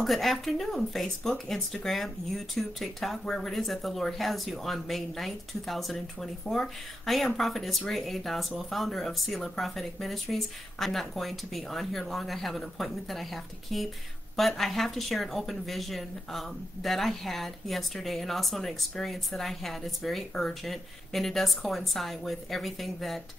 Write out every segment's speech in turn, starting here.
Well, good afternoon, Facebook, Instagram, YouTube, TikTok, wherever it is that the Lord has you on May 9th, 2024. I am Prophetess Rhea Doswell, founder of Selah Prophetic Ministries. I'm not going to be on here long. I have an appointment that I have to keep. But I have to share an open vision um, that I had yesterday and also an experience that I had. It's very urgent and it does coincide with everything that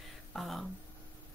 um,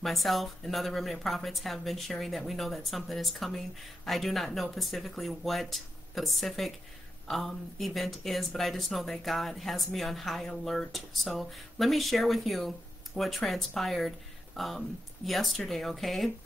myself and other remnant prophets have been sharing that we know that something is coming. I do not know specifically what the specific um, event is, but I just know that God has me on high alert. So let me share with you what transpired um, yesterday, okay?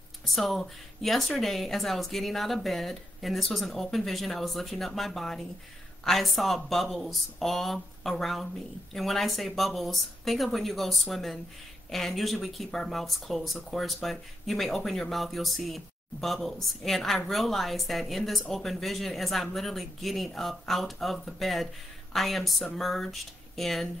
So yesterday, as I was getting out of bed, and this was an open vision, I was lifting up my body, I saw bubbles all around me. And when I say bubbles, think of when you go swimming and usually we keep our mouths closed, of course, but you may open your mouth, you'll see bubbles. And I realized that in this open vision, as I'm literally getting up out of the bed, I am submerged in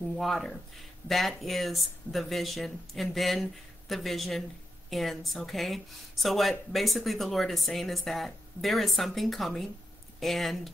water. That is the vision. And then the vision ends, okay? So what basically the Lord is saying is that there is something coming and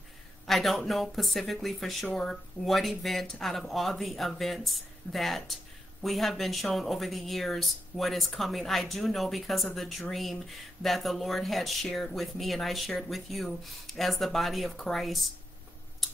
I don't know specifically for sure what event out of all the events that we have been shown over the years what is coming. I do know because of the dream that the Lord had shared with me and I shared with you as the body of Christ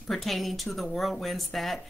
pertaining to the whirlwinds that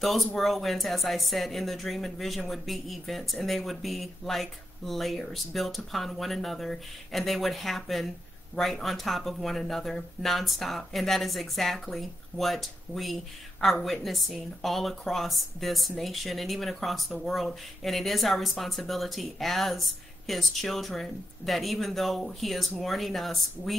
those whirlwinds, as I said in the dream and vision, would be events and they would be like layers built upon one another and they would happen right on top of one another nonstop. And that is exactly what we are witnessing all across this nation and even across the world. And it is our responsibility as his children that even though he is warning us, we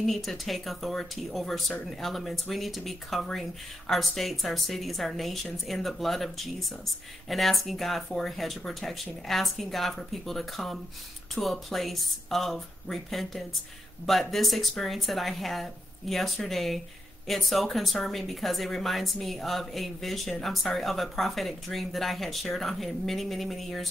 need to take authority over certain elements. We need to be covering our states, our cities, our nations in the blood of Jesus and asking God for a hedge of protection, asking God for people to come to a place of repentance but this experience that I had yesterday, it's so concerning because it reminds me of a vision, I'm sorry, of a prophetic dream that I had shared on him many, many, many years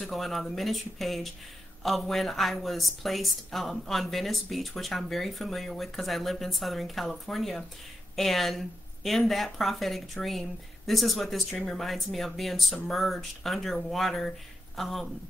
ago and on the ministry page of when I was placed um, on Venice Beach, which I'm very familiar with because I lived in Southern California. And in that prophetic dream, this is what this dream reminds me of being submerged underwater. Um,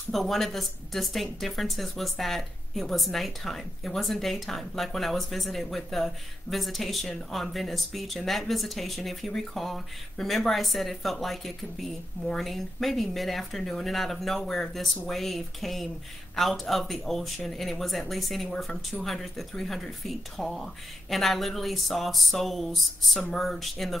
but one of the distinct differences was that it was nighttime. It wasn't daytime, like when I was visited with the visitation on Venice Beach. And that visitation, if you recall, remember I said it felt like it could be morning, maybe mid-afternoon, and out of nowhere this wave came out of the ocean and it was at least anywhere from 200 to 300 feet tall. And I literally saw souls submerged in the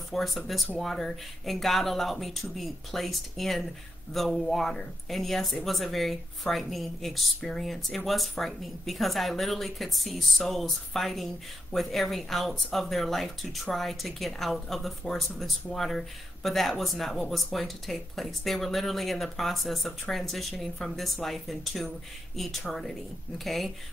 force of this water and God allowed me to be placed in the water. And yes, it was a very frightening experience. It was frightening because I literally could see souls fighting with every ounce of their life to try to get out of the force of this water. But that was not what was going to take place. They were literally in the process of transitioning from this life into eternity. Okay,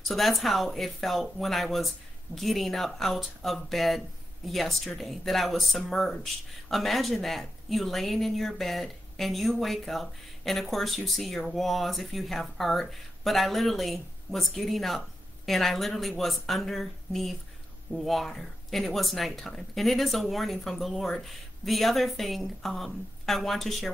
so that's how it felt when I was getting up out of bed yesterday, that I was submerged. Imagine that you laying in your bed and you wake up and of course you see your walls if you have art. But I literally was getting up and I literally was underneath water and it was nighttime. And it is a warning from the Lord. The other thing um, I want to share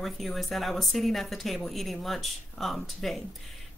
with you is that I was sitting at the table eating lunch um, today.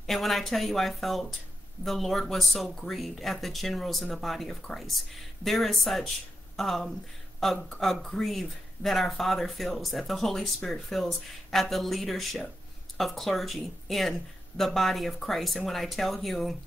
And when I tell you I felt the Lord was so grieved at the generals in the body of Christ. There is such um, a, a grieve that our Father feels, that the Holy Spirit feels at the leadership of clergy in the body of Christ. And when I tell you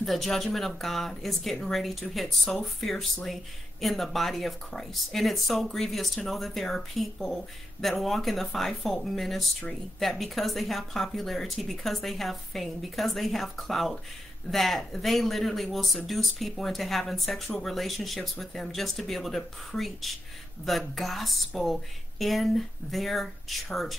the judgment of God is getting ready to hit so fiercely in the body of Christ. And it's so grievous to know that there are people that walk in the fivefold ministry that because they have popularity, because they have fame, because they have clout, that they literally will seduce people into having sexual relationships with them just to be able to preach the gospel in their church.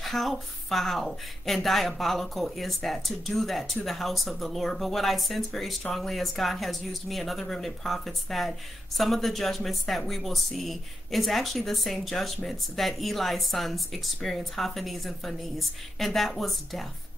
How foul and diabolical is that to do that to the house of the Lord? But what I sense very strongly as God has used me and other remnant prophets that some of the judgments that we will see is actually the same judgments that Eli's sons experienced, Hophnies and Phinehas, and that was death.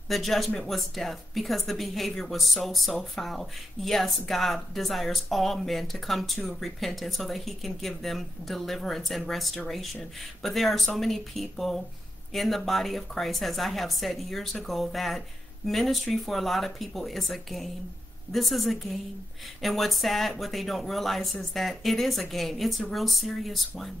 The judgment was death because the behavior was so, so foul. Yes, God desires all men to come to repentance so that He can give them deliverance and restoration. But there are so many people in the body of Christ, as I have said years ago, that ministry for a lot of people is a game. This is a game. And what's sad, what they don't realize is that it is a game. It's a real serious one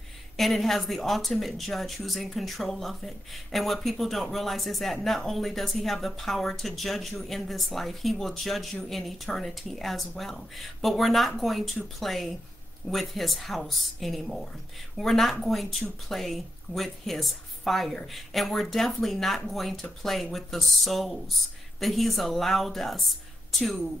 and it has the ultimate judge who's in control of it. And what people don't realize is that not only does he have the power to judge you in this life, he will judge you in eternity as well. But we're not going to play with his house anymore. We're not going to play with his fire. And we're definitely not going to play with the souls that he's allowed us to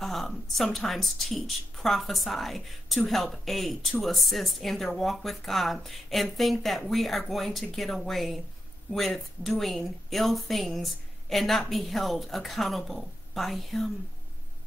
um, sometimes teach, prophesy, to help aid, to assist in their walk with God, and think that we are going to get away with doing ill things and not be held accountable by Him.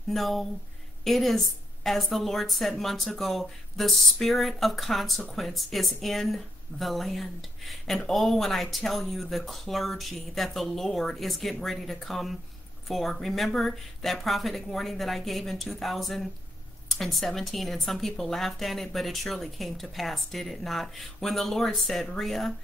No, it is, as the Lord said months ago, the spirit of consequence is in the land. And oh, when I tell you the clergy that the Lord is getting ready to come for. Remember that prophetic warning that I gave in 2017 and some people laughed at it, but it surely came to pass, did it not? When the Lord said, Rhea,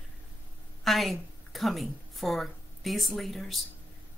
I'm coming for these leaders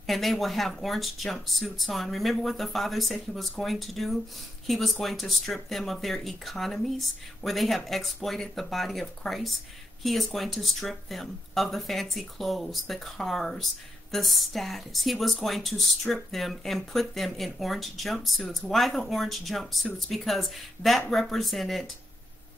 and they will have orange jumpsuits on. Remember what the Father said he was going to do? He was going to strip them of their economies where they have exploited the body of Christ. He is going to strip them of the fancy clothes, the cars, the status. He was going to strip them and put them in orange jumpsuits. Why the orange jumpsuits? Because that represented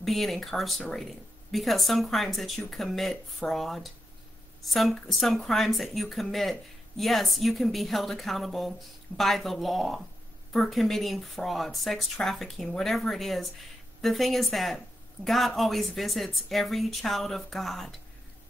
being incarcerated. Because some crimes that you commit, fraud, some some crimes that you commit, yes, you can be held accountable by the law for committing fraud, sex trafficking, whatever it is. The thing is that God always visits every child of God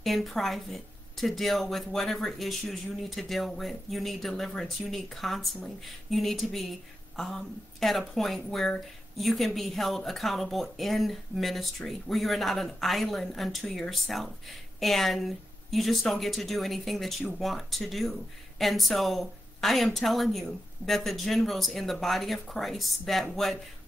in private to deal with whatever issues you need to deal with. You need deliverance, you need counseling, you need to be um, at a point where you can be held accountable in ministry, where you are not an island unto yourself and you just don't get to do anything that you want to do. And so I am telling you that the generals in the body of Christ, that what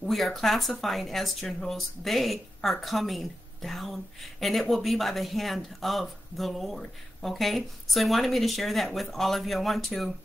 we are classifying as generals, they are coming down and it will be by the hand of the Lord. Okay, so he wanted me to share that with all of you. I want to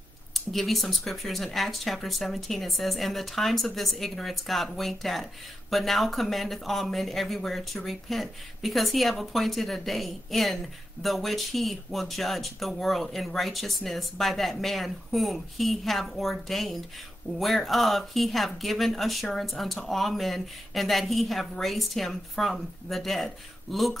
give you some scriptures in Acts chapter 17. It says, And the times of this ignorance God winked at, but now commandeth all men everywhere to repent, because he have appointed a day in the which he will judge the world in righteousness by that man whom he have ordained, whereof he have given assurance unto all men, and that he have raised him from the dead. Luke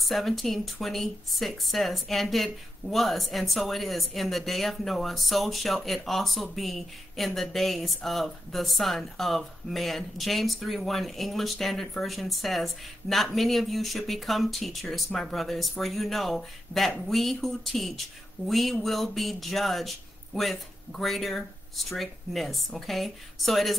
17 26 says, And it was, and so it is, in the day of Noah, so shall it also be in the days of the Son of Man. James 3 1 English Standard Version says, Not many of you should become teachers, my brothers, for you know that we who teach, we will be judged with greater strictness. Okay? So it is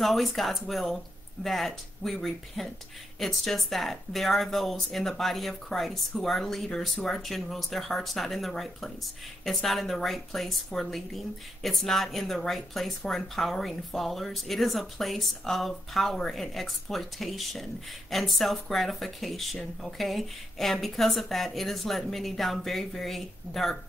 always God's will that we repent. It's just that there are those in the body of Christ who are leaders, who are generals, their heart's not in the right place. It's not in the right place for leading. It's not in the right place for empowering followers. It is a place of power and exploitation and self-gratification, okay? And because of that, it has led many down very, very dark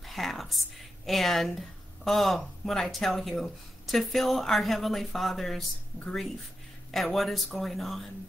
paths. And oh, what I tell you, to feel our Heavenly Father's grief at what is going on.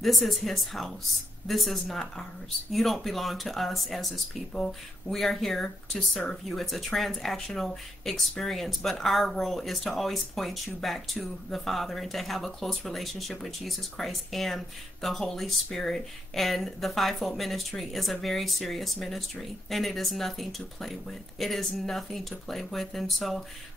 This is his house. This is not ours. You don't belong to us as his people. We are here to serve you. It's a transactional experience, but our role is to always point you back to the Father and to have a close relationship with Jesus Christ and the Holy Spirit. And the fivefold ministry is a very serious ministry, and it is nothing to play with. It is nothing to play with. And so,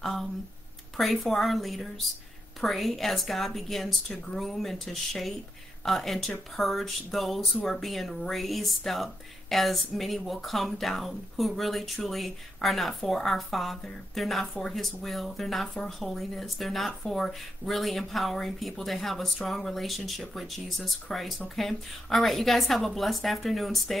um, pray for our leaders pray as God begins to groom and to shape uh, and to purge those who are being raised up as many will come down who really truly are not for our Father. They're not for His will. They're not for holiness. They're not for really empowering people to have a strong relationship with Jesus Christ. Okay? All right, you guys have a blessed afternoon. Stay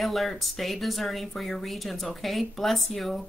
alert, stay discerning for your regions. Okay? Bless you.